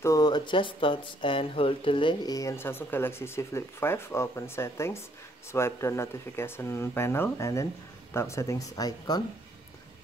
To adjust touch and hold delay in Samsung Galaxy Z Flip 5, open settings, swipe the notification panel and then tap settings icon.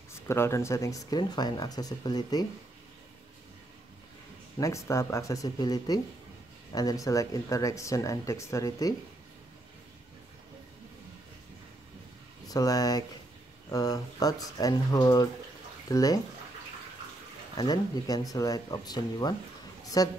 Scroll down settings screen, find accessibility. Next tap accessibility and then select interaction and dexterity. Select uh, touch and hold delay and then you can select option you want set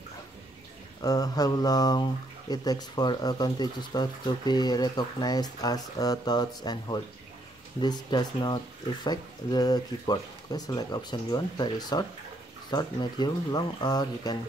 uh, how long it takes for a contiguous touch to be recognized as a touch and hold. This does not affect the keyboard. Okay, select option want, very short, short, medium, long, or you can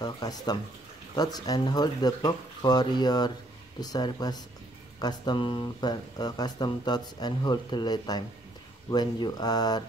uh, custom. Touch and hold the block for your desired custom uh, custom touch and hold delay time. When you are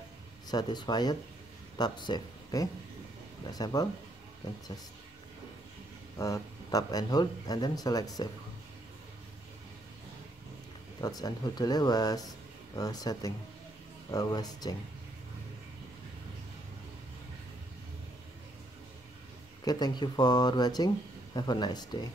satisfied, tap save. Okay, can just uh, tap and hold and then select save. Touch and hold delay was uh, setting uh, was okay thank you for watching. Have a nice day